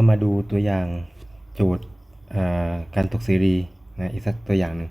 ก็มาดูตัวอย่างโจทย์การตกเสรีนะอีกสักตัวอย่างหนึ่ง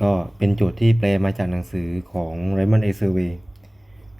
ก็เป็นโจทย์ที่แปลมาจากหนังสือของ Raymond A. Survey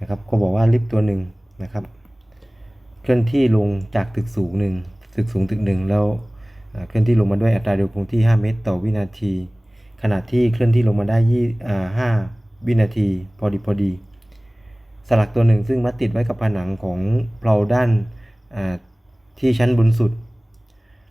นะครับก็บอกว่าลิฟต์ตัวหนึ่งนะครับ เคลื่อนที่ลงจากตึกสูงหนึ่งตึกสูงตึกหนึ่งแล้วเคลื่อนที่ลงมาด้วยอัตราเร็วคงที่ 5 เมตร ต่อวินาที ขณะที่เคลื่อนที่ลงมาได้ยี่อ่าวินาทีพอดีพอดี สลักตัวหนึ่งซึ่งมัดติดไว้กับผนังของเพลาด้าน ที่ชั้นบนสุด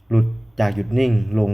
หลุดจากหยุดนิ่งลง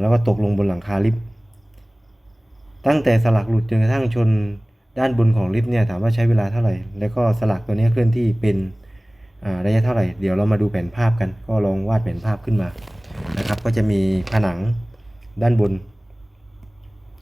แล้วก็ตกลงบนหลังคาลิฟต์ตั้งแต่สลักหลุดจนกระทั่งชนด้านบนของลิฟต์เนี่ยถามว่าใช้เวลาเท่าไหร่ แล้วก็สลักตัวนี้เคลื่อนที่เป็นระยะเท่าไหร่ เดี๋ยวเรามาดูแผนภาพกัน ก็ลองวาดแผนภาพขึ้นมานะครับ ก็จะมีผนังด้านบน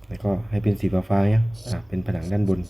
แล้วก็ให้เป็นสีฟ้าๆเนี่ยเป็นผนังด้านบน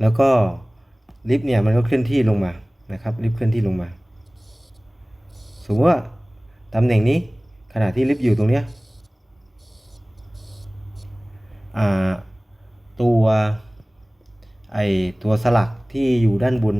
แล้วก็ ลิฟต์เนี่ยมันก็เคลื่อนที่ลงมานะครับลิฟต์เคลื่อนที่ลงมา สมมติว่าตำแหน่งนี้ขณะที่ลิฟต์อยู่ตรงเนี้ยตัวไอตัวสลักที่อยู่ด้านบน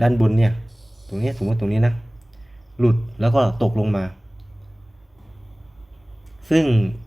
ด้านบนเนี่ยตรงเนี้ยสมมติตรงนี้นะหลุดแล้วก็ตกลงมา ซึ่ง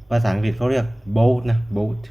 ภาษาอังกฤษเขาเรียก bolt นะ bolt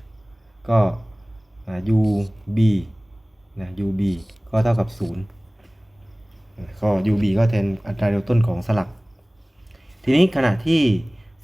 ก็ อ่า UB นะ UB ก็เท่ากับ0ก็ UB ก็แทนอัตราเร็วต้นของสลัก ทีนี้ขณะที่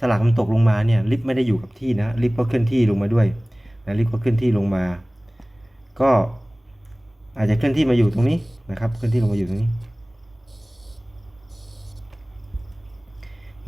สลักมันตกลงมาเนี่ยลิฟต์ไม่ได้อยู่กับที่นะลิฟต์ก็เคลื่อนที่ลงมาด้วยนะลิฟต์ก็เคลื่อนที่ลงมา ก็อาจจะเคลื่อนที่มาอยู่ตรงนี้นะครับเคลื่อนที่ลงมาอยู่ตรงนี้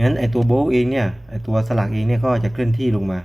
งั้นไอตัวโบว์เองเนี่ยไอตัวสลักเองเนี่ยก็จะเคลื่อนที่ลงมา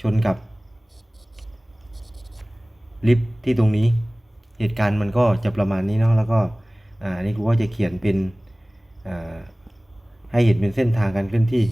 ชนกับ ลิฟที่ตรงนี้ เหตุการณ์มันก็จะประมาณนี้เนาะแล้วก็อ่าอันนี้กูก็จะเขียนเป็นอ่าให้เห็นเป็นเส้นทางการเคลื่อนที่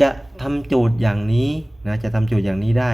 จะทำโจทย์อย่างนี้นะจะทำโจทย์อย่างนี้ได้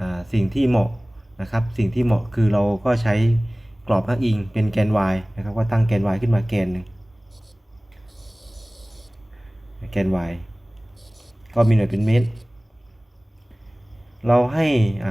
อ่าสิ่งที่เหมาะนะครับ สิ่งที่เหมาะคือเราก็ใช้กรอบอ้างอิงเป็นแกน y นะครับก็ตั้งแกน y ขึ้นมาแกนหนึ่งแกน y ก็มีหน่วยเป็นเมตร เราให้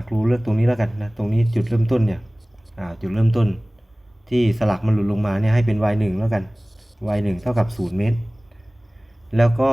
ครูเลือกตรงนี้แล้วกันนะตรงนี้จุดเริ่มต้นเนี่ยจุดเริ่มต้น ที่สลักมันหลุดลงมาเนี่ยให้เป็น y 1แล้วกัน y 1เท่ากับ 0 เมตร แล้วก็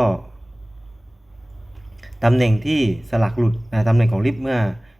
ตำแหน่งที่สลักหลุดนะตำแหน่งของลิฟต์เมื่อ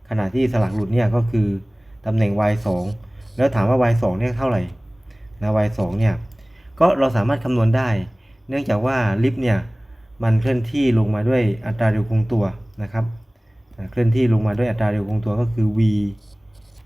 ขณะที่สลักหลุดเนี่ยก็คือตำแหน่ง y 2แล้วถามว่า y 2เนี่ยเท่าไหร่นะ y 2เนี่ยก็เราสามารถคำนวณได้ เนื่องจากว่าลิฟต์เนี่ยมันเคลื่อนที่ลงมาด้วยอัตราเร็วคงตัวนะครับ เคลื่อนที่ลงมาด้วยอัตราเร็วคงตัวก็คือ v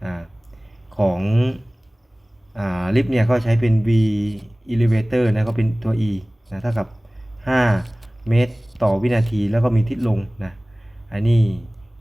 อของอลิฟต์เนี่ยก็ใช้เป็น v elevator นะก็เป็นตัว e นะเท่ากับ 5 เมตรต่อวินาทีแล้วก็มีทิศลงนะอันนี้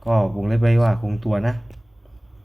ก็วงเล็บไว้ว่าคงตัวนะ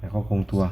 แล้วก็คงตัว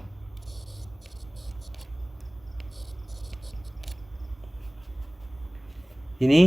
ทีนี้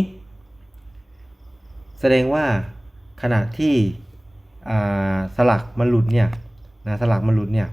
แสดงว่าขณะที่ สลักมันหลุดเนี่ยนะสลักมันหลุดเนี่ย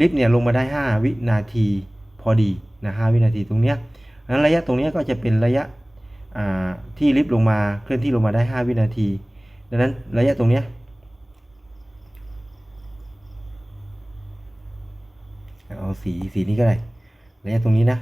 ลิฟต์เนี่ยลงมาได้ 5 วินาทีพอดีนะ5วินาทีตรงเนี้ยนั้นระยะตรงเนี้ยก็จะเป็นระยะที่ลิฟต์ลงมาเคลื่อนที่ลงมาได้ 5 วินาที ดังนั้นระยะตรงเนี้ยเอาสีสีนี้ก็ได้ระยะตรงนี้นะ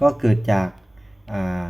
ก็เกิดจากอ่า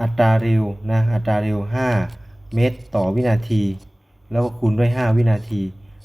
อัตราเร็วนะอัตราเร็ว 5 เมตรต่อวินาที แล้วก็คูณด้วย 5 วินาที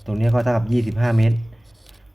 ตรงนี้ก็เท่ากับ 25 เมตร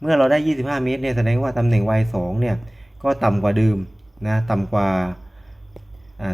เมื่อเราได้ 25 เมตรเนี่ยแสดงว่าตำแหน่ง y 2เนี่ยก็ต่ำกว่าเดิมนะต่ำกว่า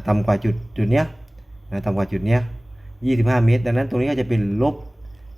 ต่ำกว่าจุดจุดเนี้ยนะต่ำกว่าจุดเนี้ย25 เมตร ดังนั้นตรงนี้ก็จะเป็นลบ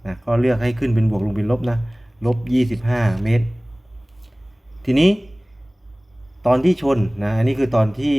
นะก็เลือกให้ขึ้นเป็นบวกลงเป็นลบนะลบ 25 เมตร ทีนี้ตอนที่ชนนะอันนี้คือตอนที่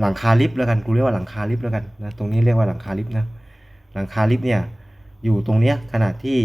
หลังคาลิฟต์แล้วกันกูเรียกว่าหลังคาลิฟต์แล้วกันนะตรงนี้เรียกว่าหลังคาลิฟต์นะหลังคาลิฟต์เนี่ยอยู่ตรงเนี้ยขณะที่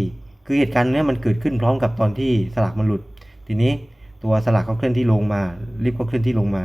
คือเหตุการณ์เนี้ยมันเกิดขึ้นพร้อมกับตอนที่สลักมันหลุด ทีนี้ตัวสลักก็เคลื่อนที่ลงมาลิฟต์ก็เคลื่อนที่ลงมา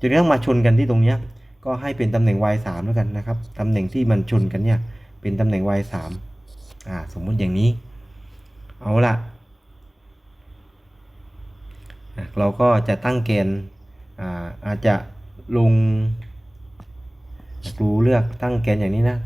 จนกระทั่งมาชนกันที่ตรงเนี้ยก็ให้เป็นตำแหน่ง y 3 แล้วกันนะครับตำแหน่งที่มันชนกันเนี่ยเป็นตำแหน่ง y 3 อ่าสมมุติอย่างนี้ เอาละเราก็จะตั้งแกนอ่าอาจจะ ลงรูเลือกตั้งแกนอย่างนี้นะ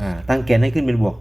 อ่าตั้งแกนให้ขึ้นเป็นบวก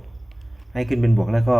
ให้ขึ้นเป็นบวกแล้วก็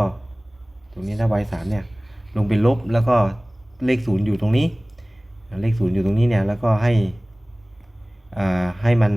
ตรงนี้ถ้า y สามเนี่ย ลงเป็นลบแล้วก็เลขศูนย์อยู่ตรงนี้ เลขศูนย์อยู่ตรงนี้เนี่ยแล้วก็ให้อ่าให้มัน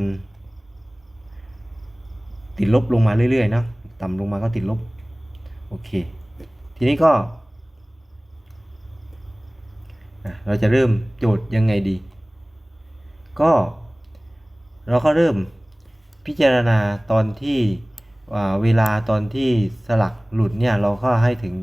ติดลบลงมาเรื่อยๆเนาะต่ำลงมาก็ติดลบโอเค ทีนี้ก็ เราจะเริ่มโจทย์ยังไงดี ก็เราก็เริ่มพิจารณาตอนที่เวลาตอนที่สลักหลุดเนี่ยเราก็ให้ถึง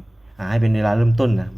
ให้เป็นเวลาเริ่มต้นนะ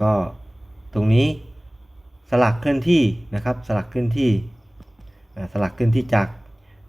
ก็ตรงนี้สลักเคลื่อนที่นะครับสลักเคลื่อนที่สลักเคลื่อนที่จาก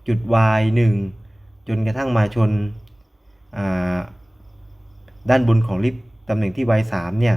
จุด y 1จนกระทั่งมาชนอ่า ด้านบนของลิฟต์ตำแหน่งที่ y 3เนี่ย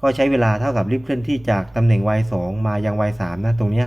ก็ใช้เวลาเท่ากับลิฟต์เคลื่อนที่จากตำแหน่ง y 2มายัง y 3นะตรงเนี้ย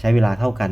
ใช้เวลาเท่ากัน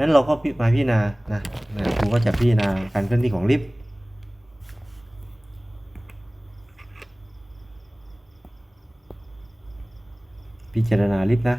นั้นเราก็มาพิจารณานะนะครูก็จะพิจารณาการเคลื่อนที่ของลิฟต์พิจารณาลิฟต์นะ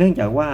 เนื่องจากว่า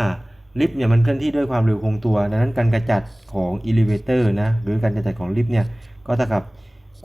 ลิฟต์เนี่ยมันเคลื่อนที่ด้วยความเร็วคงตัวดังนั้นการกระจัดของ elevator นะหรือการกระจัดของลิฟต์เนี่ยก็เท่ากับ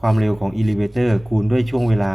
ความเร็วของ elevator คูณด้วยช่วงเวลา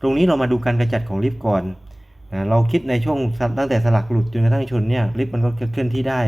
ตรงนี้เรามาดูการกระจัดของลิฟต์ก่อนนะเราคิดในช่วงตั้งแต่สลักหลุดจนกระทั่งชนเนี่ยลิฟต์มันก็เคลื่อนที่ได้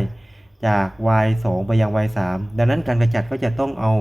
จาก y 2ไปยัง y 3ดังนั้นการกระจัดก็จะต้องเอา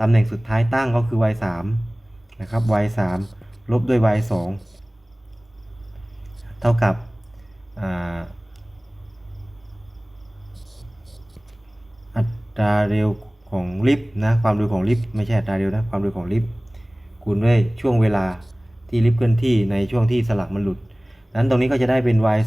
ตำแหน่งสุดท้ายตั้งก็คือ y 3นะครับ y 3ลบด้วย y 2เท่ากับอ่าอั ตราเร็วของลิฟต์นะความเร็วของลิฟต์ไม่ใช่อัตราเร็วนะความเร็วของลิฟต์คูณด้วยช่วงเวลาที่ลิฟต์เคลื่อนที่ในช่วงที่สลักมันหลุดนั้นตรงนี้ก็จะได้เป็น y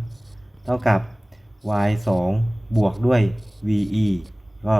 3เท่ากับ y 2บวกด้วย ve ก็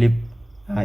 ลิฟต์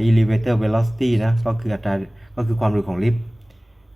elevator velocity นะก็คืออัตราก็คือความเร็วของลิฟต์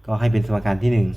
ก็ให้เป็นสมการที่1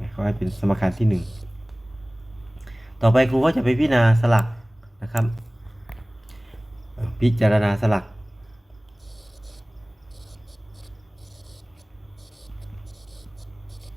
นะก็ให้เป็นสมการที่1 ต่อไปครูก็จะไปพิจารณาสลักนะครับ พิจารณาสลัก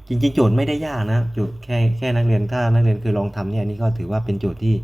จริงๆ โจทย์ไม่ได้ยากนะโจทย์แค่แค่นักเรียนถ้านักเรียนคือลองทำเนี่ยนี่ก็ถือว่าเป็นโจทย์ที่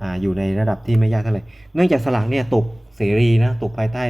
อ่าอยู่ในระดับที่ไม่ยากเท่าไหร่เนื่องจากสลักเนี่ยตกเสรีนะตกภายใต้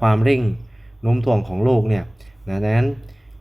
ความเร่งโน้มถ่วงของโลกเนี่ยนะดังนั้น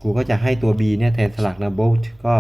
กูก็จะให้ตัว b เนี่ยแทนสลักนะ bolt ก็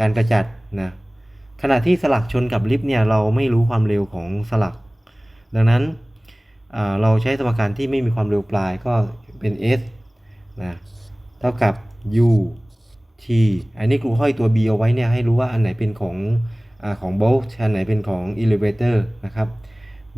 การกระจัดนะ ขณะที่สลักชนกับลิฟต์เนี่ยเราไม่รู้ความเร็วของสลัก ดังนั้นเราใช้สมการที่ไม่มีความเร็วปลายก็เป็น s นะเท่ากับ u t อันนี้ครูห้อยตัว b เอาไว้เนี่ยให้รู้ว่าอันไหนเป็นของอของ bolt อันไหนเป็นของ elevator นะครับ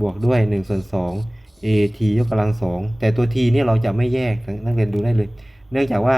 บวกด้วย1ส่วน2 a t ยกกำลัง 2 แต่ตัว t เนี่ยเราจะไม่แยกนักเรียนดูได้เลย เนื่องจากว่า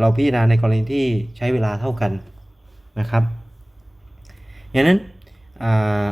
เราพิจารณาในกรณีที่ใช้เวลาเท่ากันนะครับ อย่างนั้นอ่า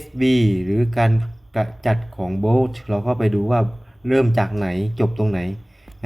SB หรือการกระจัดของ bolt เราก็ไปดูว่าเริ่มจากไหนจบตรงไหน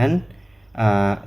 งั้น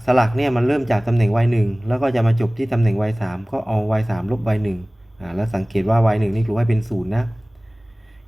สลักเนี่ยมันเริ่มจากตำแหน่ง y 1 แล้วก็จะมาจบที่ตำแหน่ง y 3 ก็เอา y 3 ลบ y 1 อ่าแล้วสังเกตว่า y 1 นี่ครูให้เป็น 0 นะ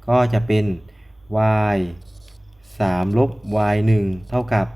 ก็จะเป็น y 3ลบ y 1เท่ากับ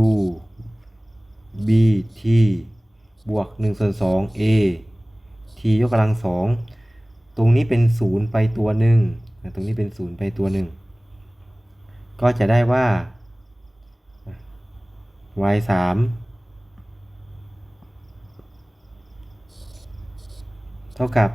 u b t บวก1ส่วน2 a t ยกกำลัง2ตรงนี้เป็น0ไปตัวหนึ่งตรงนี้เป็น0ไปตัวหนึ่งก็จะได้ว่า y 3เท่ากับ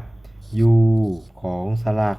u ของสลัก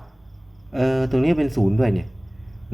เออตรงนี้เป็น0ด้วยเนี่ย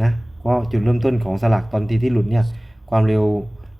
นะก็จุดเริ่มต้นของสลักตอนที่ที่หลุดเนี่ยความเร็ว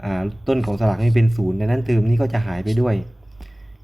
อ่าต้นของสลักนี่เป็น0ดังนั้นเทอมนี้ก็จะหายไปด้วย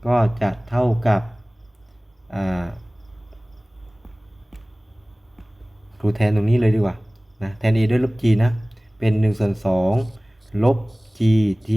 ก็จะเท่ากับ ครูแทนตรงนี้เลยดีกว่านะแทน a ด้วยลบ g นะ เป็น1ส่วน2ลบ g t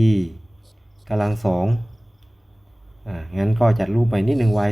กำลัง2อ่า งั้นก็จัดรูปไปนิดหนึ่ง y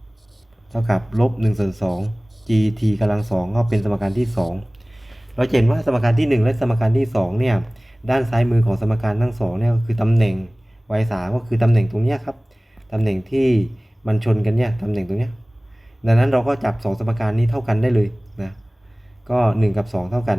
3เท่ากับลบ1ส่วน2 g t กำลัง2ก็เป็นสมการที่ 2 เราเห็นว่าสมการที่ 1 และสมการที่ 2 เนี่ย ด้านซ้ายมือของสมการทั้งสองเนี่ยก็คือตำแหน่ง y สามก็คือตำแหน่งตรงนี้ครับ ตำแหน่งที่ มันชนกันเนี่ยตำแหน่งตรงเนี้ยดังนั้นเราก็จับสองสมการนี้เท่ากันได้เลยนะก็ 1 กับ 2 เท่ากัน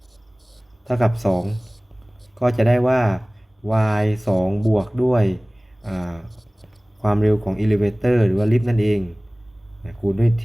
1 เท่ากับ 2 ก็จะได้ว่า y 2 บวกด้วยความเร็วของ elevator หรือว่าลิฟต์นั่นเองนะคูณด้วย t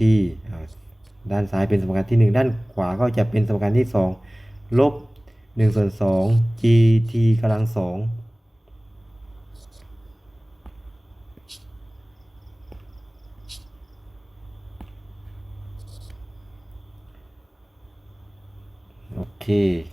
ด้านซ้ายเป็นสมการที่ 1 ด้านขวาก็จะเป็นสมการที่ 2 ลบ1ส่วน2 gt กำลัง2 เค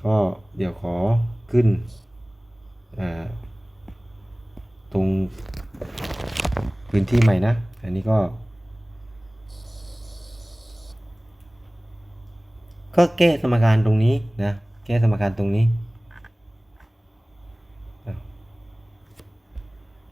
ก็เดี๋ยวขอขึ้นตรงพื้นที่ใหม่นะ อันนี้ก็ ก็แก้สมการตรงนี้นะ แก้สมการตรงนี้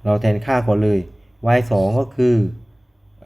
เราแทนค่าก่อนเลย y 2ก็คือ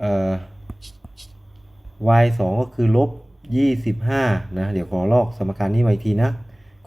ออ y 2ก็คือลบ 25 นะ เดี๋ยวขอลอกสมการนี้มาอีกทีนะ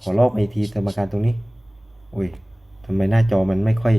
ขอลอกมาอีกทีสมการตรงนี้โอ้ยทำไมหน้าจอมันไม่ค่อย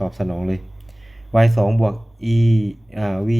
ตอบสนองเลย y 2บวก e อ่า v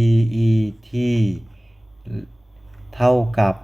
e t เท่ากับ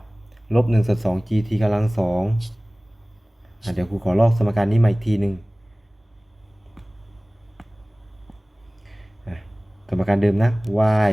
ลบ1ส่วน2 gt กำลัง2อะเดี๋ยวครูขอลอกสมการนี้มาอีกทีหนึ่งสมการเดิมนะ y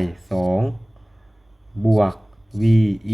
2บวก v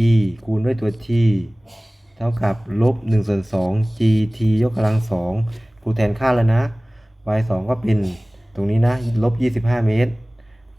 e คูณด้วยตัว t เท่ากับลบ1ส่วน2 gt ยกกำลัง2ครูแทนค่าแล้วนะ y 2ก็เป็นตรงนี้นะลบ25 เมตร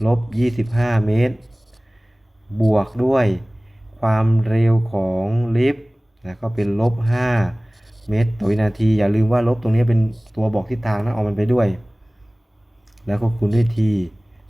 ลบ25 เมตร บวกด้วยความเร็วของลิฟต์นะก็เป็นลบ5เมตรต่อวินาที อย่าลืมว่าลบตรงนี้เป็นตัวบอกทิศทางนะเอามันไปด้วย แล้วก็คูณด้วย t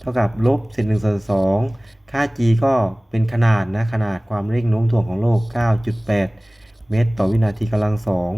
เท่ากับลบเศษหนึ่งส่วนสองค่า g ก็เป็นขนาดนะขนาดความเร่งโน้มถ่วงของโลก 9.8 เมตร ต่อวินาทีกำลังสอง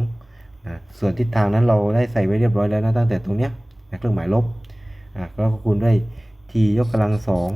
นะส่วนทิศทางนั้นเราได้ใส่ไว้เรียบร้อยแล้วนะตั้งแต่ตรงเนี้ยนะเครื่องหมายลบอะแล้วก็คูณด้วย t ยกกำลังสอง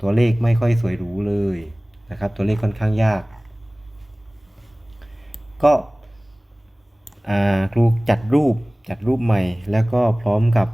ตัวเลขไม่ค่อยสวยหรูเลยนะครับตัวเลขค่อนข้างยาก ก็ครูจัดรูปจัดรูปใหม่แล้วก็พร้อมกับ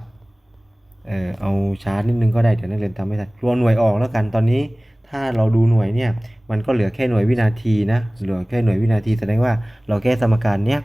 เออเอาชาร์จนิดนึงก็ได้เดี๋ยวนักเรียนทำไม่ทันรวมหน่วยออกแล้วกันตอนนี้ถ้าเราดูหน่วยเนี่ยมันก็เหลือแค่หน่วยวินาทีนะเหลือแค่หน่วยวินาทีแสดงว่าเราแก้สมการเนี้ย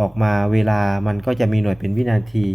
ออกมาเวลามันก็จะมีหน่วยเป็นวินาที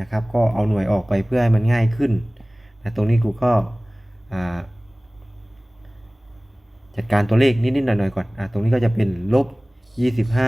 นะครับ ก็เอาหน่วยออกไปเพื่อให้มันง่ายขึ้นนะตรงนี้ครูก็จัดการตัวเลขนิดๆหน่อยๆก่อนอะตรงนี้ก็จะเป็นลบ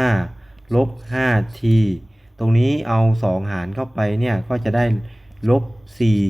25ลบ 5t ตรงนี้เอา 2 หารเข้าไปเนี่ยก็จะได้ ลบ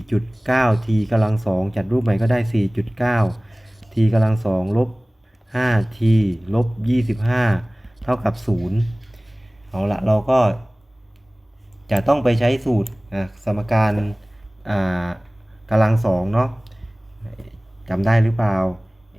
4.9 t กำลัง2จัดรูปใหม่ก็ได้ 4.9 t กำลัง2ลบ 5t ลบ 25 เท่ากับ 0 เอาละเราก็จะต้องไปใช้สูตรสมการอ่ากำลัง2เนาะจำได้หรือเปล่า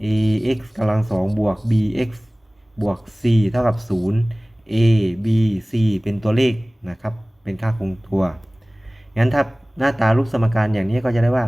ax กำลัง2บวก bx บวก c เท่ากับ 0 a b c เป็นตัวเลขนะครับ เป็นค่าคงตัว งั้นถ้า หน้าตารูปสมการอย่างนี้ก็จะได้ว่า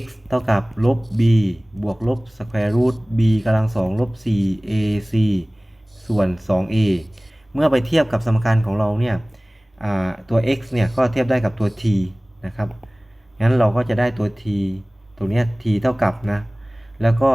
x เท่ากับลบ b บวกลบ square root b กำลัง2ลบ 4 ac ส่วน 2a เมื่อไปเทียบกับสมการของเราเนี่ยตัว x เนี่ยก็เทียบได้กับตัว t นะครับ งั้นเราก็จะได้ตัว t ตรงนี้ t เท่ากับนะ แล้วก็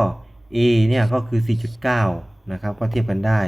a เนี่ยก็คือ 4.9 นะครับ ก็เทียบกันได้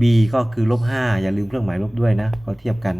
b ก็คือลบ 5 อย่าลืมเครื่องหมายลบด้วยนะ ก็เทียบกัน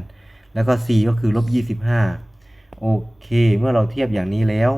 แล้วก็ c ก็คือลบ25 โอเค เมื่อเราเทียบอย่างนี้แล้ว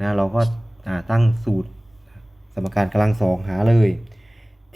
นะเราก็ตั้งสูตรสมการกำลังสองหาเลย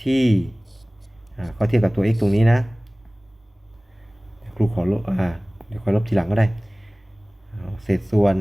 ที่ก็เทียบกับตัว x ตรงนี้นะ ครูขอลบอ่าเดี๋ยวขอลบทีหลังก็ได้ เศษส่วน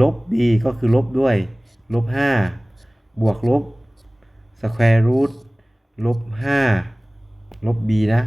ลบ b ก็คือลบด้วยลบ5บวกลบ square root ลบ5ลบ b นะ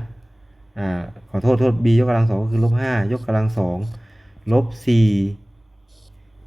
อ่าขอโทษโทษ b ยกกำลังสองก็คือลบ5ยกกำลังสองลบ4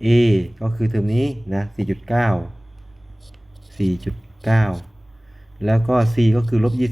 a ก็คือเทอมนี้นะ4.9 4.9แล้วก็ c ก็คือลบ25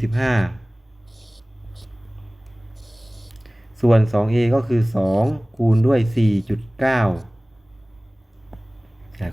ส่วน 2a ก็คือ 2 คูณด้วย 4.9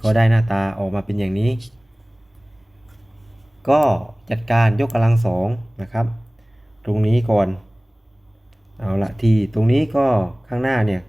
ก็ได้หน้าตาออกมาเป็นอย่างนี้ ก็จัดการยกกำลังสองนะครับ ตรงนี้ก่อน เอาละที่ตรงนี้ก็ข้างหน้าเนี่ย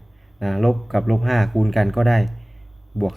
นะลบกับลบ5คูณกันก็ได้บวก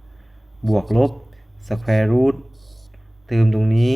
5 บวกลบสแควร์รูทเติมตรงนี้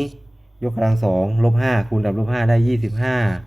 ยกกำลังสองลบ5คูณกับลบ5ได้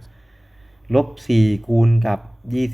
25ลบ4คูณกับ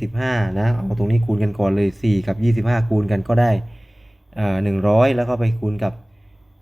25นะเอาตรงนี้คูณกันก่อนเลย4กับ25คูณกันก็ได้เอ่อ100แล้วก็ไปคูณกับ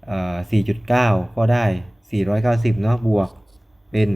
เอ่อ4.9ก็ได้490เนาะบวกเป็น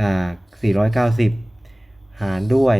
อ่า 490 หารด้วย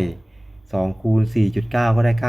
2คูณ4.9 ก็ได้ 9.8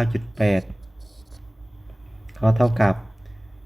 ก็เท่ากับ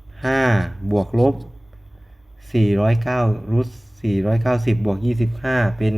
5 บวกลบ 409รูท490 บวก 25 เป็น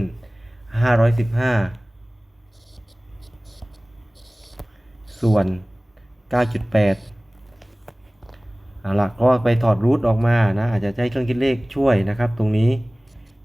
515 ส่วน 9.8เอาละก็ไปถอดรูทออกมานะ อาจจะใช้เครื่องคิดเลขช่วยนะครับ ตรงนี้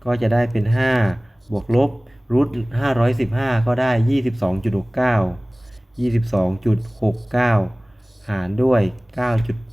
ก็จะได้เป็น 5 บวกลบ รูท515ก็ได้22.69 22.69หารด้วย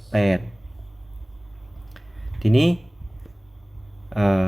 9.8ทีนี้เอ่อ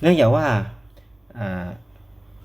เนื่องจากว่าอ่า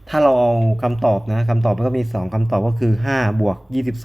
ถ้าเราเอาคำตอบนะคำตอบมันก็มี 2คำตอบก็คือ 5 บวก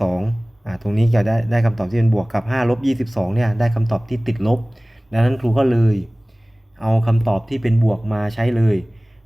22อ่าตรงนี้จะได้ได้คำตอบที่เป็นบวกกับ 5 ลบ 22เนี่ยได้คำตอบที่ติดลบ ดังนั้นครูก็เลย เอาคำตอบที่เป็นบวกมาใช้เลย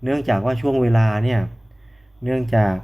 เนื่องจากว่าช่วงเวลาเนี่ยเนื่องจาก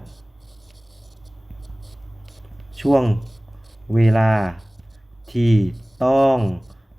ช่วงเวลาที่ต้อง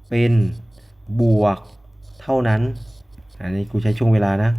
เป็นบวกเท่านั้น อันนี้กูใช้ช่วงเวลานะ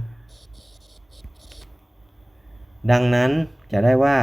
ดังนั้นจะได้ว่า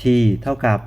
t เท่ากับ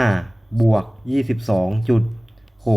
5 บวก 22.69ห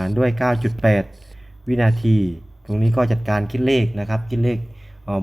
ารด้วย 9.8 วินาที ตรงนี้ก็จัดการคิดเลขนะครับ คิดเลข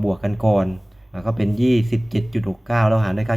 บวกกันก่อนอ่าก็เป็น 27.69 แล้วหารด้วย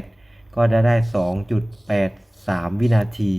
9.8 ก็ได้ได้ 2.83 วินาที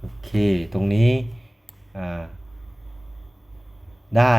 โอเค ตรงนี้ได้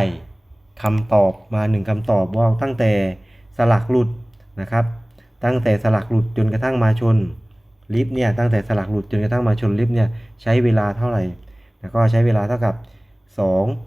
คำตอบมาหนึ่งคำตอบว่าตั้งแต่สลักหลุดนะครับ ตั้งแต่สลักหลุดจนกระทั่งมาชนลิฟต์เนี่ยตั้งแต่สลักหลุดจนกระทั่งมาชนลิฟต์เนี่ยใช้เวลาเท่าไหร่ แล้วก็ใช้เวลาเท่ากับ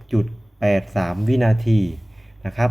2.83 วินาทีนะครับ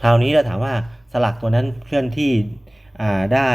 คราวนี้เราถามว่าสลักตัวนั้นเคลื่อนที่ได้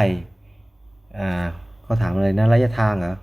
เขาถามอะไรนะระยะทางเหรอ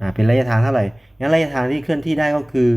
อ่าเป็นระยะทางเท่าไหร่ งั้นระยะทางที่เคลื่อนที่ได้ก็คือ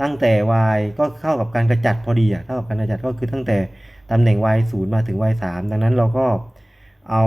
ตั้งแต่ y ก็เข้ากับการกระจัดพอดีอะเท่ากับการกระจัดก็คือตั้งแต่ตำแหน่ง y 0มาถึง y 3ดังนั้นเราก็เอา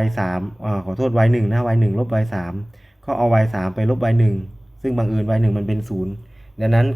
y 3อ่าขอโทษ y 1นะ y 1ลบ y 3ก็เอา y 3ไปลบ y 1 ซึ่งบังเอิญ y 1มันเป็น0ดังนั้น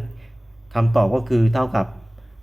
คำตอบก็คือเท่ากับ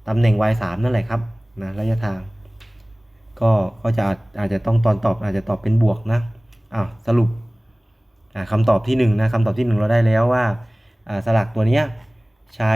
ตำแหน่ง y 3นั่นแหละครับนะระยะทาง ก็ก็จะอาจจะต้องตอนตอบอาจจะตอบเป็นบวกนะอ่าสรุปอ่าคำตอบที่1นงนะคำตอบที่ 1 เราได้แล้วว่าสลักตัวนี้ใช้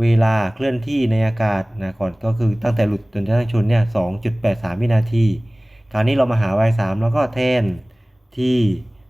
เวลาเคลื่อนที่ในอากาศนะก่อนก็คือตั้งแต่หลุดจนกระทั่งชนเนี่ย2.83 วินาที คราวนี้เรามาหา y 3แล้วก็แทนที่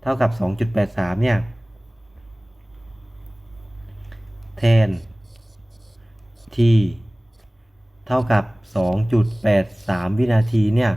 เท่ากับ 2.83 เนี่ย แทนที่เท่ากับ 2.83 วินาทีเนี่ย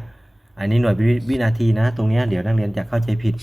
อันนี้หน่วยวินาทีนะ ตรงเนี้ยเดี๋ยวนักเรียนจะเข้าใจผิด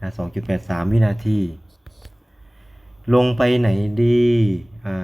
นะ2.83 วินาที ลงไปไหนดี อ่า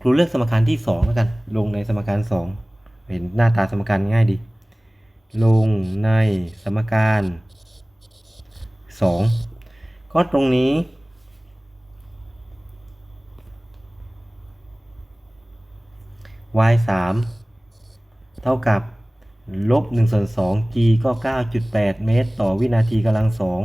ครูเลือกสมการที่2แล้วกัน ลงในสมการ 2 เห็นหน้าตาสมการง่ายดี ลงในสมการ 2 ก็ตรงนี้ y 3เท่ากับลบ1ส่วน2 g ก็ 9.8 เมตร ต่อวินาทีกำลังสอง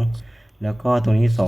แล้วก็ตรงนี้ 2.83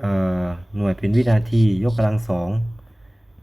เอ่อหน่วยเป็นวินาทียกกำลังสอง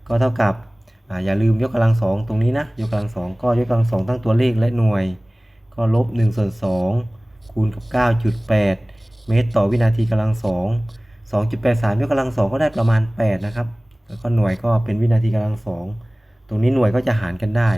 ก็เท่ากับออย่าลืมยกกำลังสองตรงนี้นะ ยกกำลังสองก็ยกกำลังสองทั้งตัวเลขและหน่วย ก็ลบ1ส่วน2คูณกับ 9.8 เมตร ต่อวินาทีกำลังสอง2.83 ยกกำลังสองก็ได้ประมาณ 8 นะครับ แล้วก็หน่วยก็เป็นวินาทีกำลังสอง ตรงนี้หน่วยก็จะหารกันได้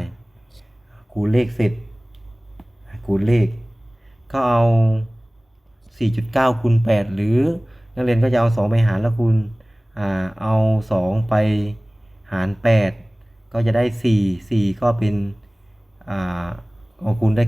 คูณเลขเสร็จ คูณเลข ก็เอา 4.9คูณ8หรือนักเรียนก็จะเอา 2 ไปหารแล้วคูณอ่าเอา 2 ไปหาร 8 ก็จะได้ 4 4 ก็เป็นอ่าเอาคูณได้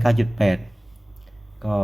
9.8 ก็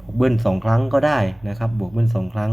บวกเบิ้ล2 ครั้งก็ได้นะครับ บวกเบิ้ล2 ครั้ง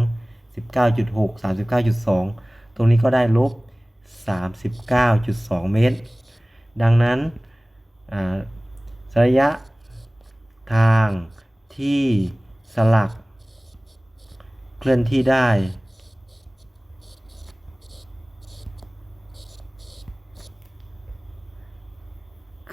19.6 39.2 ตรงนี้ก็ได้ลบ 39.2 เมตร ดังนั้นระยะทางที่สลักเคลื่อนที่ได้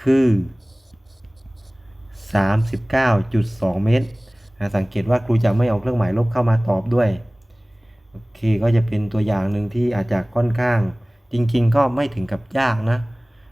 คือ 39.2 เมตรนะสังเกตว่าครูจะไม่เอาเครื่องหมายลบเข้ามาตอบด้วย โอเค ก็จะเป็นตัวอย่างหนึ่งที่อาจจะค่อนข้าง จริงๆ ก็ไม่ถึงกับยากนะ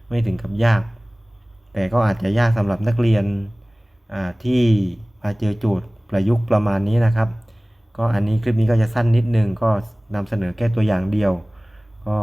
ไม่ถึงกับยาก แต่ก็อาจจะยากสำหรับนักเรียนที่มาเจอโจทย์ประยุกต์ประมาณนี้นะครับ ก็อันนี้คลิปนี้ก็จะสั้นนิดนึงก็นำเสนอแค่ตัวอย่างเดียว ก็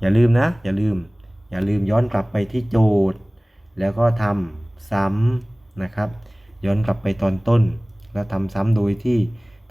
อย่าลืมนะ อย่าลืม อย่าลืมย้อนกลับไปที่โจทย์ แล้วก็ทำซ้ำนะครับ ย้อนกลับไปตอนต้น แล้วทำซ้ำโดยที่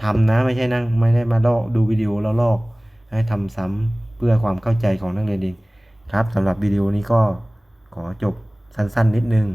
ทำนะไม่ใช่นั่งไม่ได้มาลอกดูวิดีโอแล้วลอกให้ทำซ้ำ พื่อความเข้าใจของนักเรียนเองครับสำหรับวิดีโอนี้ก็ขอจบสั้นๆ นิดนึง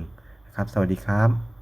นะครับ สวัสดีครับ